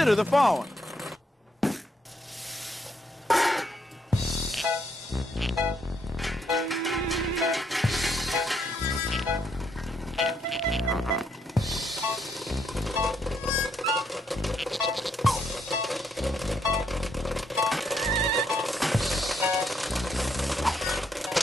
consider the following.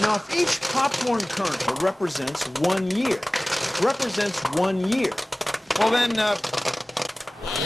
Now, if each popcorn kernel represents one year, represents one year, well then, uh,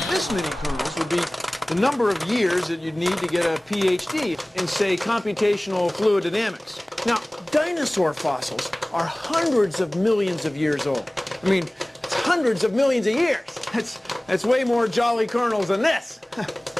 this many kernels would be the number of years that you'd need to get a PhD in, say, computational fluid dynamics. Now, dinosaur fossils are hundreds of millions of years old. I mean, it's hundreds of millions of years. That's, that's way more jolly kernels than this.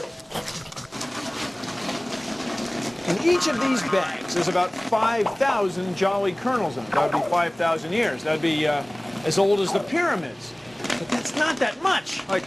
In each of these bags, there's about 5,000 jolly kernels in it. That would be 5,000 years. That would be uh, as old as the pyramids. But that's not that much. Like,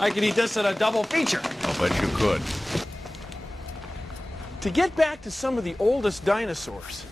I could eat this at a double feature. I'll bet you could. To get back to some of the oldest dinosaurs,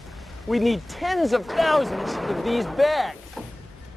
we need tens of thousands of these bags.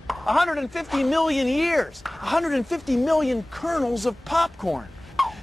150 million years, 150 million kernels of popcorn.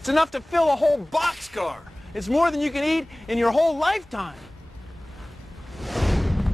It's enough to fill a whole boxcar. It's more than you can eat in your whole lifetime.